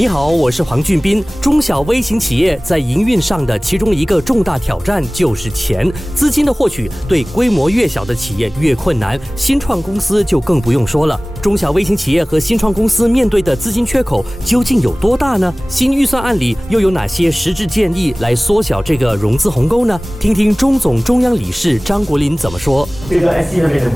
你好，我是黄俊斌。中小微型企业在营运上的其中一个重大挑战就是钱，资金的获取对规模越小的企业越困难，新创公司就更不用说了。中小微型企业和新创公司面对的资金缺口究竟有多大呢？新预算案里又有哪些实质建议来缩小这个融资鸿沟呢？听听中总中央理事张国林怎么说。这个 S C 那边的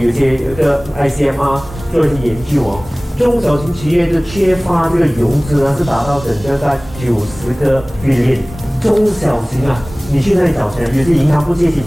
有些有个 I C M R 做一些研究哦。中小型企业的缺乏这个融资呢，是达到整个在九十个 billion。中小型啊，你去那里找钱，有些银行不借钱，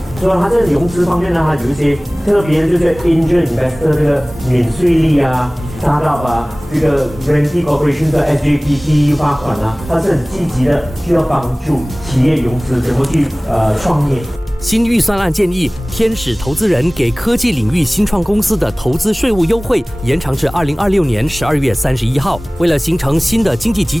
所以它这个融资方面呢，它有一些特别就是 angel investor 这个免税利啊搭档啊，这个 renting corporation 的 S J P T 发款啊，它是很积极的，需要帮助企业融资怎么去呃创业。新预算案建议，天使投资人给科技领域新创公司的投资税务优惠延长至二零二六年十二月三十一号。为了形成新的经济集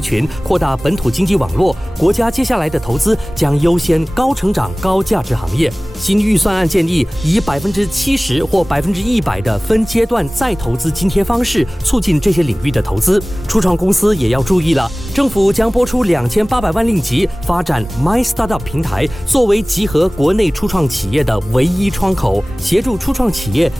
群，扩大本土经济网络，国家接下来的投资将优先高成长、高价值行业。新预算案建议以百分之七十或百分之一百的分阶段再投资津贴方式，促进这些领域的投资。初创公司也要注意了，政府将拨出两千八百万令吉发展 My Startup 平台，作为集合国内。初创企业的唯一窗口，协助初创企业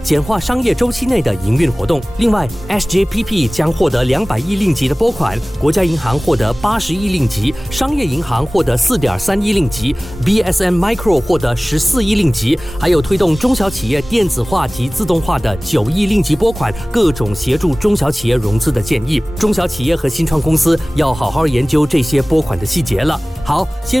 简化商业周期内的营运活动。另外，SJPP 将获得两百亿令吉的拨款，国家银行获得八十亿令吉，商业银行获得四点三亿令吉，BSM Micro 获得十四亿令吉，还有推动中小企业电子化及自动化的九亿令吉拨款，各种协助中小企业融资的建议。中小企业和新创公司要好好研究这些拨款的细节了。好，先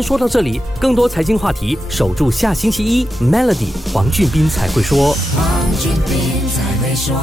说到这里，更多财经话题，守住下。星期一，Melody 黄俊斌才会说。黄俊斌才会说。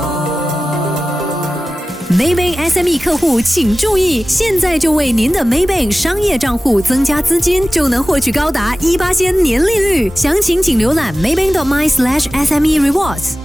Maybank SME 客户请注意，现在就为您的 Maybank 商业账户增加资金，就能获取高达一八千年利率。详情请浏览 Maybank.my/SME Rewards。